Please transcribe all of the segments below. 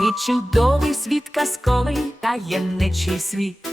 Світ чудовий, світ казковий, таємничий світ.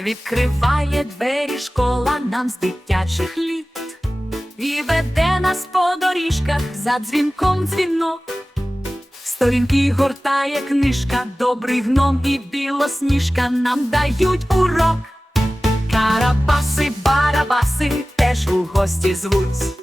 Відкриває двері школа нам з дитячих літ. І веде нас по доріжках за дзвінком дзвінок. Сторінки гортає книжка, добрий гном і білосніжка нам дають урок. Карабаси, барабаси теж у гості звуть.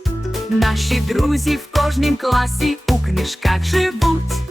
Наші друзі в кожнім класі у книжках живуть.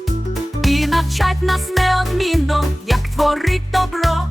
Навчать нас неодмінно, як творить добро.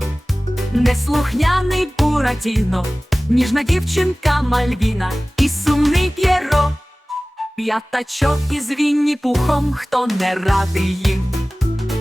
Неслухняний Буратіно, ніжна дівчинка Мальвіна і сумний П'єро. П'ятачок із Вінні пухом, хто не радий їм.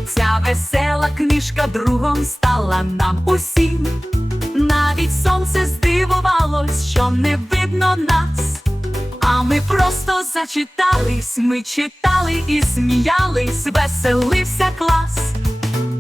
Ця весела книжка другом стала нам усім. Ми просто зачитались, ми читали і сміялись, веселився клас.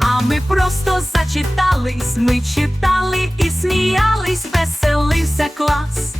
А ми просто зачитались, ми читали і сміялись, веселився клас.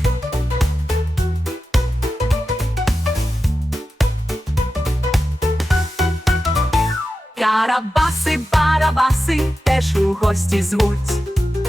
Карабаси, барабаси теж у гості звуть.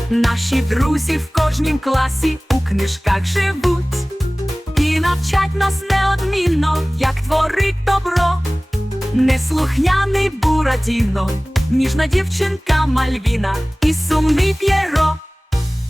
Наші друзі в кожнім класі у книжках живуть. Навчать нас неодмінно, як творить добро. Неслухняний Буратіно, ніжна дівчинка Мальвіна і сумний П'єро.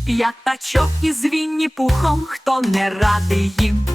П'ятачок із Вінні пухом, хто не радий їм.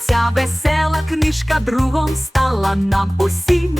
Ця весела книжка другом стала нам усім.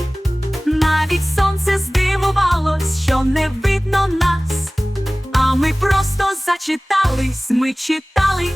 Навіть сонце здивувалось, що не видно нас. А ми просто зачитались, ми читали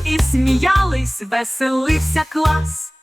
і сміялись, веселився клас.